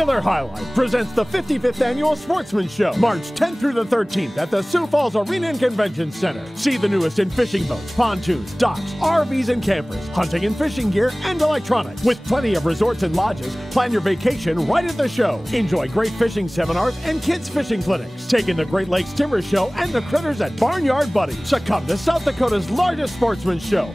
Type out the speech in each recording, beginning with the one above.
Miller High Life presents the 55th Annual Sportsman Show, March 10th through the 13th at the Sioux Falls Arena and Convention Center. See the newest in fishing boats, pontoons, docks, RVs, and campers, hunting and fishing gear, and electronics. With plenty of resorts and lodges, plan your vacation right at the show. Enjoy great fishing seminars and kids' fishing clinics. Take in the Great Lakes Timber Show and the critters at Barnyard Buddy. Succumb to South Dakota's largest sportsman show,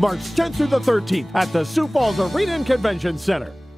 March 10th through the 13th at the Sioux Falls Arena and Convention Center.